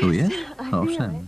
Czuję? Owszem.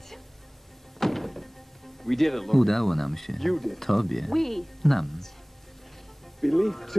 Udało nam się. Tobie. Nam.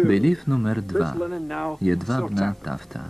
Belief numer dwa. Jedwabna tafta.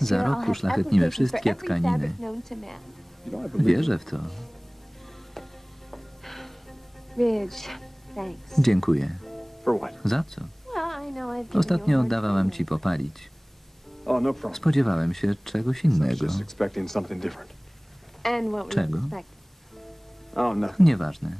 Za rok uszlachetnimy wszystkie tkaniny. Wierzę w to. Dziękuję. Za co? Ostatnio dawałem ci popalić. Spodziewałem się czegoś innego. Czego? Nieważne.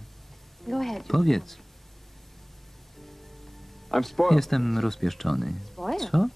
Powiedz. Jestem rozpieszczony. Co?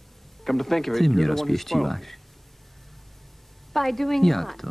Ty mnie rozpieściłaś. Jak to?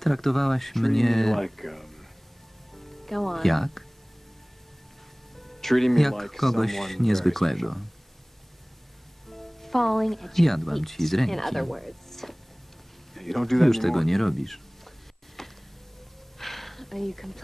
Traktowałaś mnie... Jak? Jak kogoś niezwykłego. Jadłam ci z ręki. Już tego nie robisz.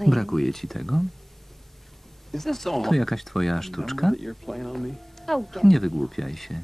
Brakuje ci tego? To jakaś twoja sztuczka? Nie wygłupiaj się.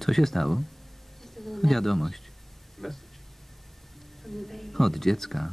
Co się stało? Wiadomość. Od dziecka.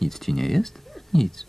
Nic ci nie jest? Nic.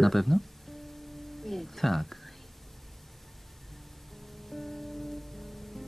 Na pewno? Tak.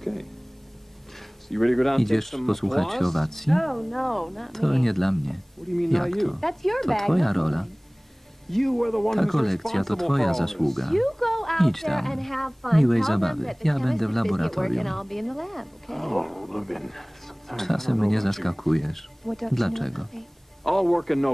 Okay. Idziesz posłuchać owacji? To nie dla mnie. Jak to? To twoja rola. Ta kolekcja to twoja zasługa. Idź tam. Miłej zabawy. Ja będę w laboratorium. Czasem mnie zaskakujesz. Dlaczego?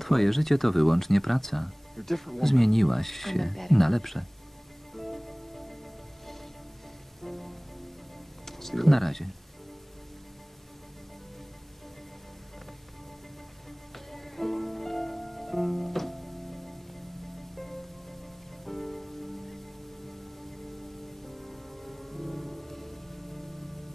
Twoje życie to wyłącznie praca. Zmieniłaś się na lepsze. Na razie.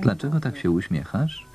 Dlaczego tak się uśmiechasz?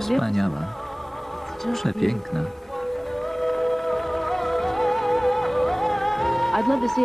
Wspaniała. Przepiękna.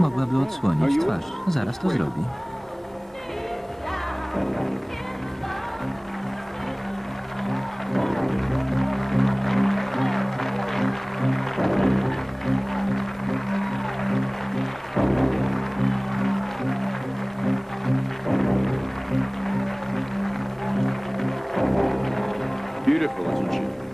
Mogłaby odsłonić twarz. Zaraz to zrobi.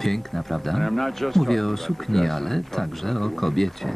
Piękna, prawda? Mówię o sukni, ale także o kobiecie.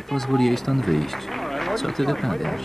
Pozwól jej stąd wyjść. Co ty wyprawiasz?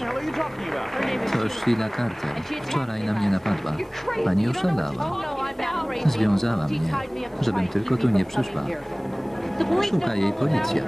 To Sheila Carter. Wczoraj na mnie napadła. Pani oszalała. Związała mnie, żebym tylko tu nie przyszła. Szuka jej policja.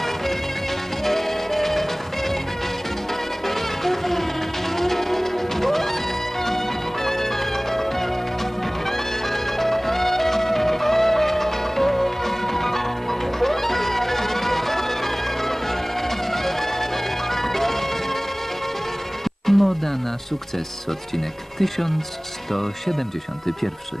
Sukces, odcinek 1171.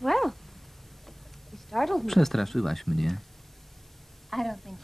Well, you startled me. Przestraszyłaś mnie.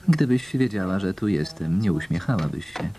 Gdybyś wiedziała, że tu jestem, nie uśmiechałabyś się.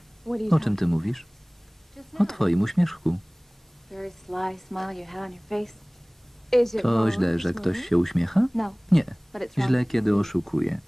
O czym ty mówisz? O twoim uśmieszku. To źle, że ktoś się uśmiecha? No, Nie. Źle, kiedy oszukuje.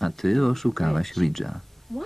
A ty oszukałaś Ridge'a.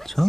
Co?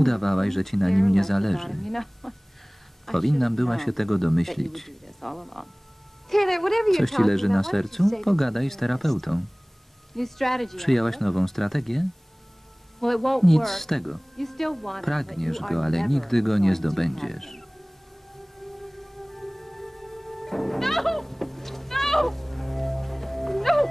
Udawałaś, że ci na nim nie zależy. Powinnam była się tego domyślić. Coś ci leży na sercu? Pogadaj z terapeutą. Przyjęłaś nową strategię? Nic z tego. Pragniesz go, ale nigdy go nie zdobędziesz.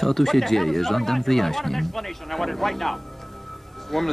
Co tu się dzieje? Żądam wyjaśnień.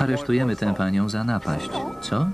Aresztujemy tę panią za napaść. Co?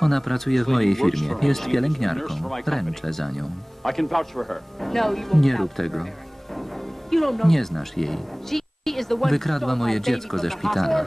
Ona pracuje w mojej firmie. Jest pielęgniarką. Ręczę za nią. Nie rób tego. Nie znasz jej. Wykradła moje dziecko ze szpitala.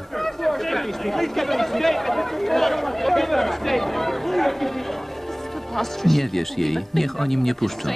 Nie wiesz jej. Niech oni mnie puszczą.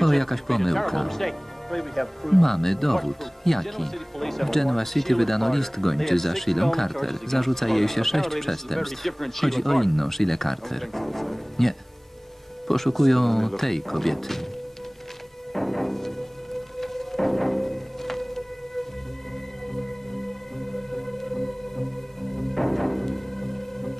To jakaś pomyłka. Mamy dowód. Jaki? W Genoa City wydano list gończy za Sheilę Carter. Zarzuca jej się sześć przestępstw. Chodzi o inną Sheilę Carter. Nie. Poszukują tej kobiety.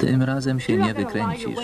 Tym razem się nie wykręcisz.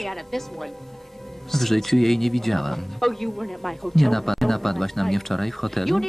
W życiu jej nie widziałam. Nie napad napadłaś na mnie wczoraj w hotelu?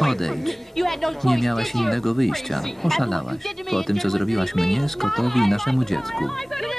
Odejdź. Nie miałaś innego wyjścia. Oszalałaś. Po tym, co zrobiłaś mnie, Scottowi i naszemu dziecku.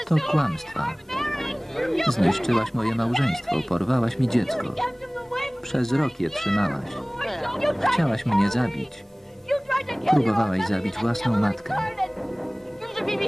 To kłamstwa. Zniszczyłaś moje małżeństwo. Porwałaś mi dziecko. Przez rok je trzymałaś. Chciałaś mnie zabić. Próbowałaś zabić własną matkę.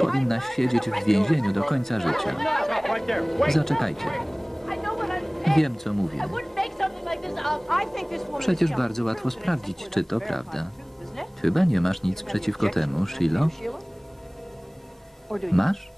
Powinnaś siedzieć w więzieniu do końca życia. Zaczekajcie. Wiem, co mówię. Przecież bardzo łatwo sprawdzić, czy to prawda. Chyba nie masz nic przeciwko temu, Shilo? Masz?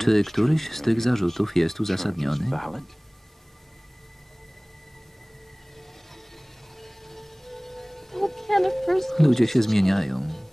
Czy któryś z tych zarzutów jest uzasadniony? Ludzie się zmieniają.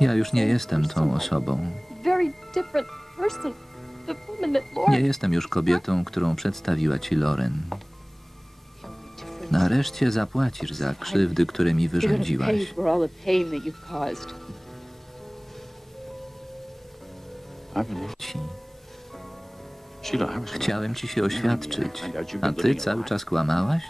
Ja już nie jestem tą osobą. Nie jestem już kobietą, którą przedstawiła ci Loren. Nareszcie zapłacisz za krzywdy, które mi wyrządziłaś. Ci. Chciałem ci się oświadczyć, a ty cały czas kłamałaś?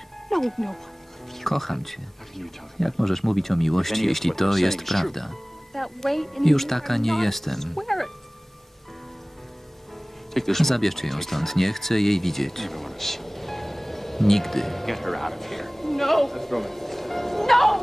No, no. Kocham cię. Jak możesz mówić o miłości, jeśli to jest prawda? Już taka nie jestem. Zabierzcie ją stąd. Nie chcę jej widzieć. Nigdy. Get her out of here. No! No!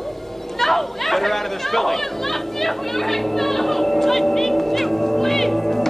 No! Get her out of this building. I love you, Eric! No! I need you, please!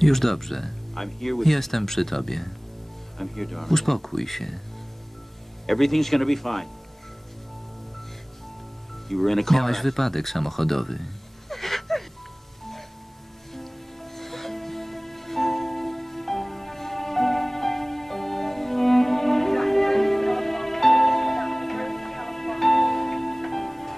Już dobrze. Jestem przy tobie. Uspokój się. Miałeś wypadek samochodowy.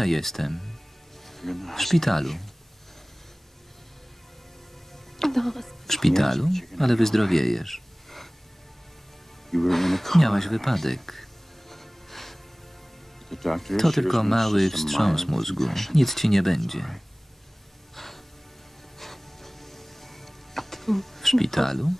Ja jestem? W szpitalu. W szpitalu? Ale wyzdrowiejesz. Miałaś wypadek. To tylko mały wstrząs mózgu. Nic ci nie będzie. W szpitalu?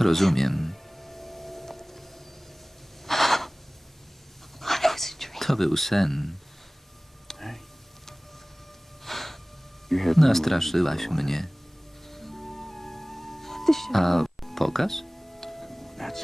Rozumiem. To był sen. Nastraszyłaś mnie. A pokaz?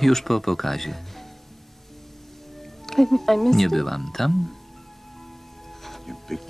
Już po pokazie. Nie byłam tam.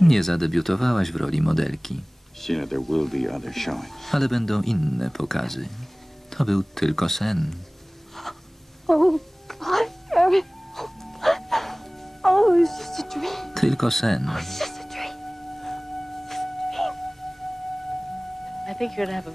Nie zadebiutowałaś w roli modelki. Ale będą inne pokazy. To był tylko sen. a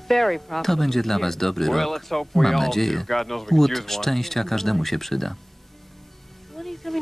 very To będzie dla was dobry Well, rok. let's hope we Mam all nadzieję. Łód szczęścia każdemu się przyda.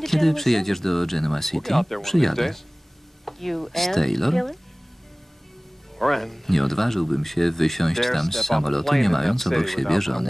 Kiedy przyjedziesz do Genoa City, przyjadę. Z Taylor? Nie odważyłbym się wysiąść tam z samolotu, nie mając obok siebie żony.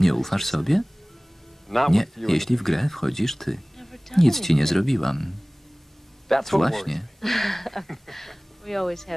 Nie ufasz sobie? Nie, jeśli w grę wchodzisz ty. Nic ci nie zrobiłam. Właśnie.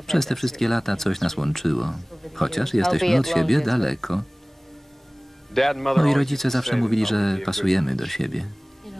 Przez te wszystkie lata coś nas łączyło. Chociaż jesteśmy od siebie daleko. Moi rodzice zawsze mówili, że pasujemy do siebie.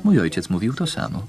Mój ojciec mówił to samo.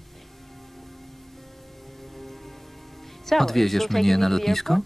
Odwieziesz mnie na lotnisko?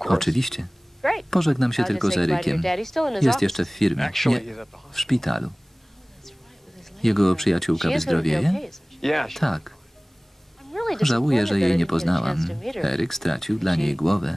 Oczywiście. Pożegnam się tylko z Erykiem. Jest jeszcze w firmie. Nie, w szpitalu. Jego przyjaciółka wyzdrowieje? Tak. Żałuję, że jej nie poznałam. Eryk stracił dla niej głowę.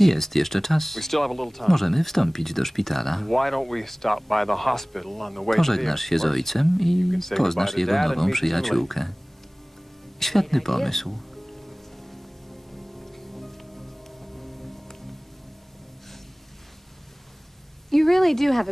Jest jeszcze czas. Możemy wstąpić do szpitala. Pożegnasz się z ojcem i poznasz jego nową przyjaciółkę. Świetny pomysł.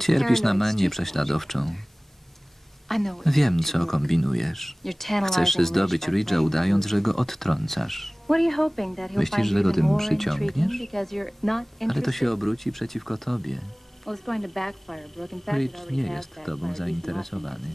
Cierpisz na manię prześladowczą. Wiem, co kombinujesz. Chcesz zdobyć Ridge'a, udając, że go odtrącasz. Myślisz, że go tym przyciągniesz? Ale to się obróci przeciwko tobie. Ridge nie jest tobą zainteresowany.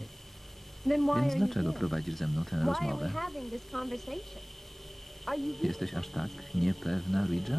Więc dlaczego prowadzisz ze mną tę rozmowę? Jesteś aż tak niepewna Ridge'a?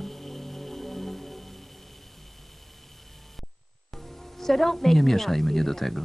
Nie mieszaj mnie do tego.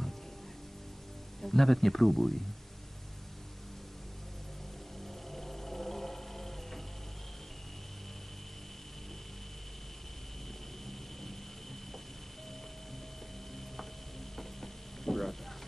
Nawet nie próbuj.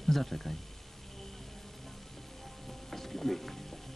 Zaczekaj.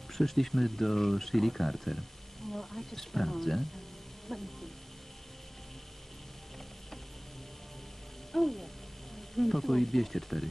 Przyszliśmy do Shirley Carter. Sprawdzę. Pokój 204.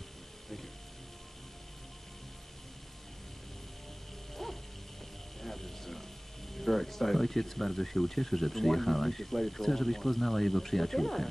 Ojciec bardzo się ucieszy, że przyjechałaś. Chcę, żebyś poznała jego przyjaciółkę.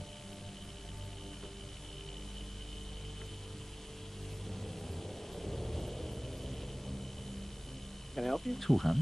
Słucham.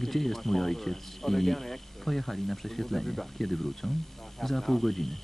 Gdzie jest mój ojciec i pojechali na prześwietlenie? Kiedy wrócą? Za pół godziny.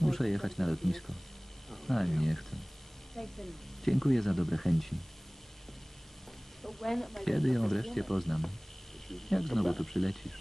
Muszę jechać na lotnisko. A nie chcę. Dziękuję za dobre chęci. Kiedy ją wreszcie poznam? Jak znowu tu przylecisz?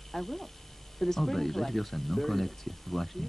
Obejrzeć wiosenną kolekcję. Właśnie.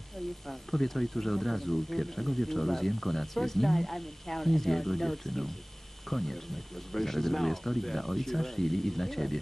Powiedz ojcu, że od razu pierwszego wieczoru zjem kolację z nim i z jego dziewczyną. Koniecznie. Zarezerwuję stolik dla ojca, Shili i dla ciebie.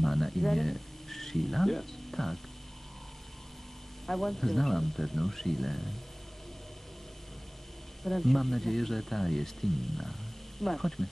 Ma na imię Sheila? Tak. Znałam pewną Shilę. Mam nadzieję, że ta jest inna. Chodźmy.